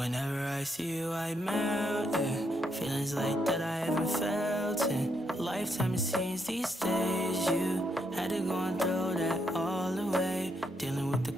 Whenever I see you, I melt. Yeah. Feelings like that I haven't felt in a lifetime. These days you had to go and throw that all away. Dealing with the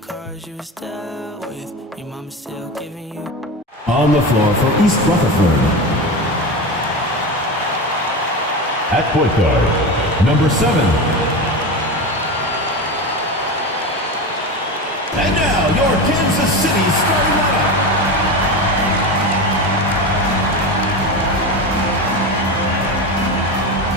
you was dealt with. Your still giving you. On the floor for East Rutherford. At point guard, number seven. And now, your Kansas City starting lineup.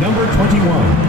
Number 21.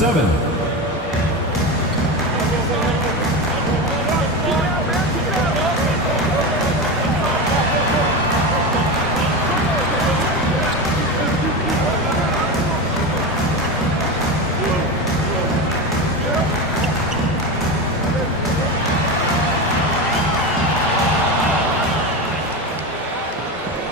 Seven.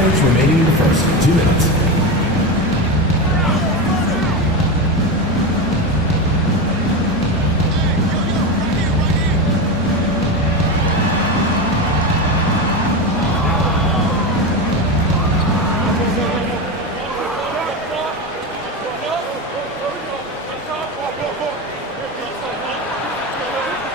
Minutes remaining in the first. Two minutes.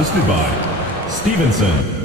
Assisted by Stevenson.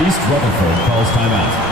East Rutherford calls timeout.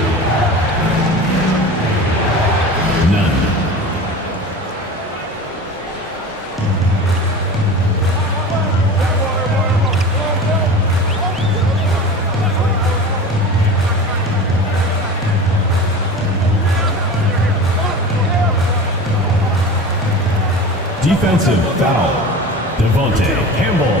Campbell.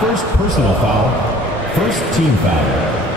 First personal foul. First team foul.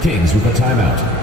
Kings with a timeout.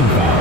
Greenbaum.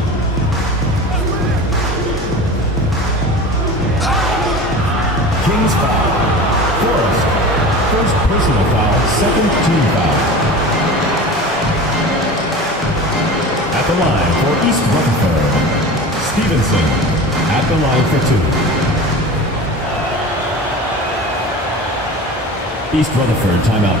East Rutherford. Timeout.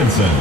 Stevenson.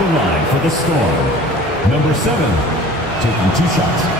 the line for the Storm. Number seven, taking two shots.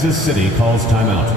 Kansas City calls timeout.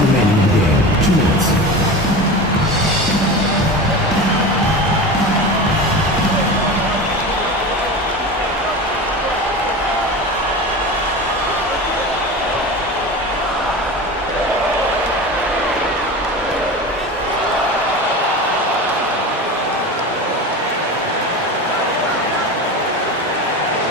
remaining in the game. Two minutes.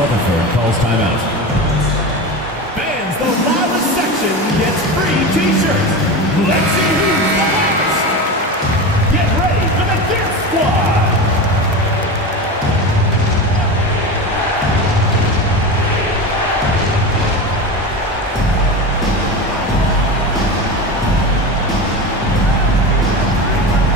Rutherford calls timeout.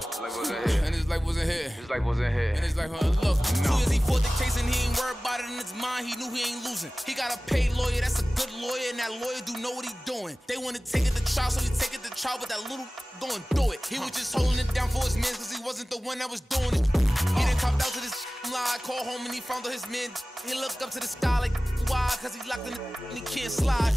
Life wasn't hitting. His life wasn't hit. And his life wasn't here. His life wasn't here. And his life wasn't look. No. Two years he fought the case and he ain't worried about it in his mind. He knew he ain't losing. He got a paid lawyer, that's a good lawyer, and that lawyer do know what he doing. They wanna take it to trial, so he take it to trial, but that little going do it. He was just holding it down for his man, cause he wasn't the one that was doing it. He done copped out to this lie, call home and he found out his man. He looked up to the sky like, why? Cause he locked in the and he can't slide.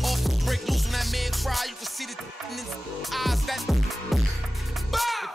Off, break loose when that man cry, you can see the in his eyes. That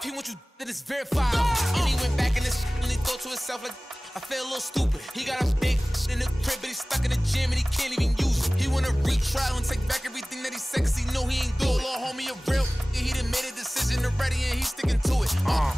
he want you, that is verified. And he went back in this and he thought to himself like, I feel a little stupid. He got a big in the crib, but he's stuck in the gym and he can't even use it. He wanna retrial and take back everything that he said, cause he know he ain't do it. Little homie a real, he done made a decision already and he's sticking to it. Uh,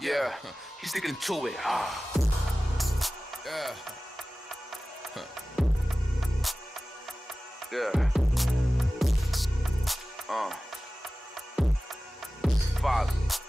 yeah, he's sticking to it. Ah. Yeah. Yeah. Uh. Father.